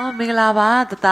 အော်မင်္ဂလာပါတတ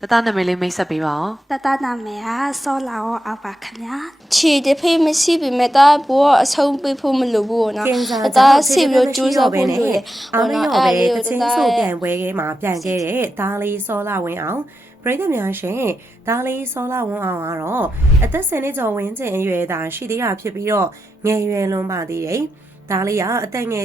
တတနာမည်လေးမိတ်ဆက်ပေးပါဦးတတနာမည်ဟာစောလာရောအောက်ပါခင်ဗျာခြေတစ်ဖေးမရှိပေမဲ့ဒါဘောအဆုံးပေးဖို့မလိုဘူးနော်ကင်ဆာဒါဆေးပြီးတော့ကျူးစားဖို့လိုတယ်အောင်မရောပဲတချင်းဆိုပြပြန်ပွဲထဲမှာပြန်ခဲ့တဲ့ဒါလေးစောလာဝင်းအောင်ပရိသတ်များရှင်ဒါလေးစောလာဝင်းအောင်ကတော့အသက်10နှစ်ကျော်ဝင်းကျင်အရွယ်သာရှိသေးတာဖြစ်ပြီးတော့ငယ်ရွယ်လွန်ပါသေးတယ်။ဒါလေးကအသက်ငယ်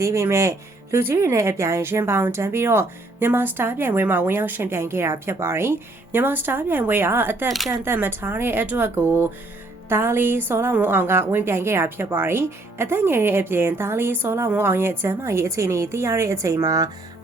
သေးပေမဲ့ လူကြီးတွေနဲ့အပြိုင်ရင်ပေါင်တန်းပြီးတော့မြန်မာစတာပြိုင်ပွဲမှာဝင်ရောက်ရှင်ပြိုင်ခဲ့တာဖြစ်ပါတယ်။မြန်မာစတာပြိုင်ပွဲကအသက်ကန့်သက်မထားတဲ့အတွက်ကိုဒါလီစောလာဝင်းအောင်ကဝင်ပြိုင်ခဲ့တာဖြစ်ပါတယ်။အသက်ငယ်တဲ့အပြင်ဒါလီစောလာဝင်းအောင်ရဲ့ကျန်းမာရေးအခြေအနေသိရတဲ့အချိန်မှာ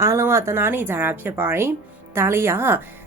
အားလုံးကတနာနေကြတာဖြစ်ပါတယ်။ဒါလီက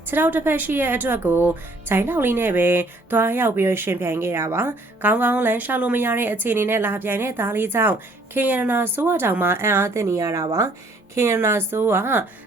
ခြေထောက်တစ်ဖက်ရှိတဲ့အတွက်ကိုဂျိုင်းထောက်လေးနဲ့ပဲတွားရောက်ပြီးတော့ရှင်ပြိုင်ခဲ့တာပါ။ကောင်းကောင်းလမ်းလျှောက်လို့မရတဲ့အခြေအနေနဲ့လာပြိုင်တဲ့ဒါလီကြောင့်ခင်ရနာစိုးရတောင်မှအံ့အားသင့်နေရတာပါ။ခင်ရနာစိုးက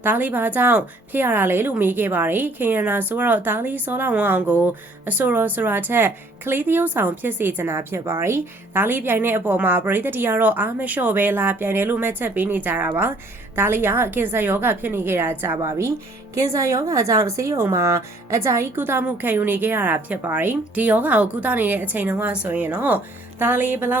ဒါလီဘာကြောင့်ဖြစ်ရတာလဲလို့မေးခဲ့ပါတယ်။ခင်ရနာစိုးကတော့ဒါလီစောလာဝင်းအောင်ကိုအဆိုတော်ဆိုရာထက်ကလေးတယောက်ဆောင်ဖြစ်စေချင်တာဖြစ်ပါတယ်။ဒါလီပြိုင်တဲ့အပေါ်မှာပရိသတ်တီကတော့အားမလျှော့ပဲလာပြိုင်တယ်လို့မှတ်ချက်ပေးနေကြတာပါ။ဒါလီကကင်ဆာယောဂဖြစ်နေခဲ့တာကြာပါပြီ။ကင်ဆာယောဂကြောင့်ဆေးရုံမှာအကြာကြီးကုသမှုခံယူနေခဲ့ရတာဖြစ်ပါတယ်။ဒီယောဂကိုကုသနေတဲ့အချိန်တုန်းကဆိုရင်တော့ဒါလီဘလော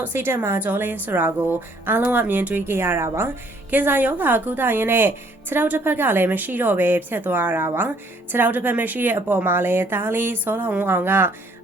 က်စိတ်တက်မှာကြောလဲဆိုတာကိုအားလုံးကမြင်တွေ့ခဲ့ရတာပါ။ကင်ဆာယောဂကုသရင်းနဲ့ခြေထောက်တစ်ဖက်ကလည်းမရှိတော့ပဲဖြတ်သွားရတာပါ။ခြေထောက်တစ်ဖက်မရှိတဲ့အပေါ်မှာလည်းဒါလီစောလောင်ဝန်းအောင်က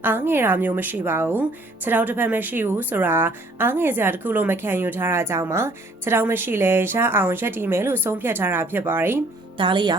အားငယ်တာမျိုးမရှိပါဘူးခြေထောက်တစ်ဖက်မရှိဘူးဆိုတာအားငယ်စရာတစ်ခုလုံးမခံယူထားတာကြောင့်ပါခြေထောက်မရှိလဲရအောင်ရက်တည်မယ်လို့ဆုံးဖြတ်ထားတာဖြစ်ပါတယ် ဒါလေးက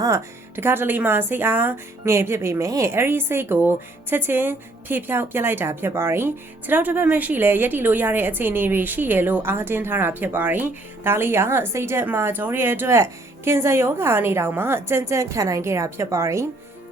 တခါတလေမှာစိတ်အားငယ်ဖြစ်ပေမဲ့အဲ့ဒီစိတ်ကိုချက်ချင်းဖြေဖြောက်ပြလိုက်တာဖြစ်ပါတယ်ခြေထောက်တစ်ဖက်မရှိလဲရက်တည်လို့ရတဲ့အခြေအနေတွေရှိရလို့အားတင်းထားတာဖြစ်ပါတယ်ဒါလေးကစိတ်သက်မှာကြောတဲ့အတွက်ကင်ဆာယောဂါအနေတောင်မှကြမ်းကြမ်းခံနိုင်ခဲ့တာဖြစ်ပါတယ်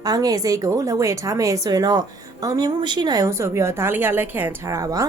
အားငယ်စိတ်ကိုလက်ဝဲထားမယ်ဆိုရင်တော့အောင်မြင်မှုမရှိနိုင်ဘူးဆိုပြီးတော့ဒါလေးကလက်ခံထားတာပါ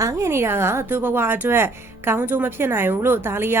အားငယ်နေတာကသူ့ဘဝအတွက်ကောင်းကျိုးမဖြစ်နိုင်ဘူးလို့ဒါလေးက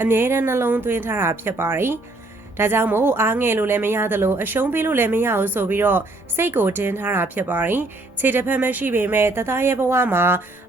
အမြဲတမ်းနှလုံးသွင်းထားတာဖြစ်ပါတယ် ဒါကြောင့်မို့အားငယ်လို့လည်းမရသလိုအရှုံးပေးလို့လည်းမရဘူးဆိုပြီးတော့စိတ်ကိုတင်းထားတာဖြစ်ပါတယ်။ခြေတစ်ဖက်မရှိပေမဲ့တသားရဲ့ဘဝမှာ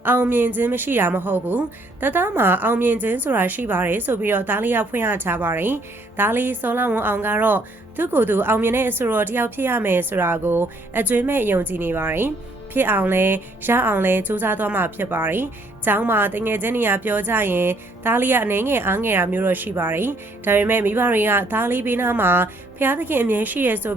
အောင်မြင်ခြင်းမရှိတာမဟုတ်ဘူး။တသားမှာအောင်မြင်ခြင်းဆိုတာရှိပါတယ်ဆိုပြီးတော့ဒါလေးကဖွင့်ရချပါတယ်။ဒါလေးစောလာဝန်အောင်ကတော့သူ့ကိုယ်သူအောင်မြင်တဲ့အဆိုတော်တယောက်ဖြစ်ရမယ်ဆိုတာကိုအကျွေးမဲ့ယုံကြည်နေပါတယ်။ ဖြစ်အောင်လဲရအောင်လဲစူးစမ်းသွားမှာဖြစ်ပါတယ်။ကျောင်းမှာတငယ်ချင်းနေရာပြောကြရင်ဒါလီကအနေငယ်အားငယ်တာမျိုးတော့ရှိပါတယ်။ဒါပေမဲ့မိဘတွေကဒါလီဘေးနားမှာဖျားသခင်အမြဲရှိရဆို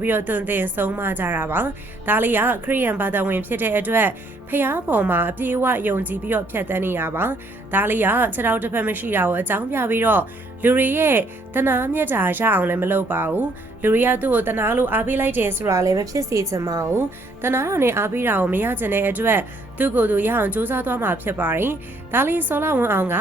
ပြီးတော့တွင်တင်ဆုံးမကြတာပါ။ဒါလီကခရိယန်ဘာသာဝင်ဖြစ်တဲ့အတွက်ဖျားပေါ်မှာအပြည့်အဝယုံကြည်ပြီးတော့ဖြတ်တန်းနေတာပါ။ဒါလီကခြေထောက်တစ်ဖက်မရှိတာကိုအကြောင်းပြပြီးတော့ လူတွေရဲ့တနာမြတ်တာရအောင်လည်းမလုပ်ပါဘူး။လူတွေကသူ့ကိုတနာလို့အားပေးလိုက်တယ်ဆိုတာလည်းမဖြစ်စေချင်ပါဘူး။တနာတော်နဲ့အားပေးတာကိုမရချင်တဲ့အတွက်သူ့ကိုယ်သူရအောင်စူးစမ်းသွားမှာဖြစ်ပါတယ်။ဒါလီစောလာဝန်အောင်က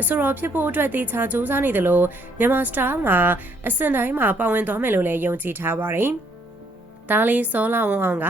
အဆိုတော်ဖြစ်ဖို့အတွက်တေချာစူးစမ်းနေတယ်လို့မြန်မာစတာမှာအစင်တိုင်းမှာပါဝင်သွားမယ်လို့လည်းယုံကြည်ထားပါတယ်။ ဒါလေးစောလာဝန်အောင်က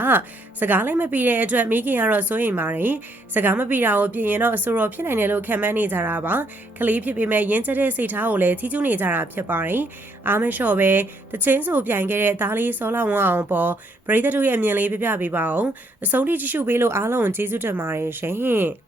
စကားလည်းမပြီးတဲ့အတွက်မိခင်ကတော့စိုးရိမ်ပါတယ်။စကားမပြီးတာကိုပြင်ရင်တော့အဆိုတော်ဖြစ်နိုင်တယ်လို့ခံမှန်းနေကြတာပါ။ကလေးဖြစ်ပေမဲ့ရင်းကျတဲ့စိတ်ထားကိုလည်းထိကျူးနေကြတာဖြစ်ပါတယ်။အားမလျှော့ပဲတချင်းဆိုပြိုင်ခဲ့တဲ့ဒါလေးစောလာဝန်အောင်ပေါ်ပရိသတ်တို့ရဲ့အမြင်လေးပြပြပေးပါဦး။အဆုံးထိကြည့်ရှုပေးလို့အားလုံးကျေးဇူးတင်ပါတယ်ရှင်။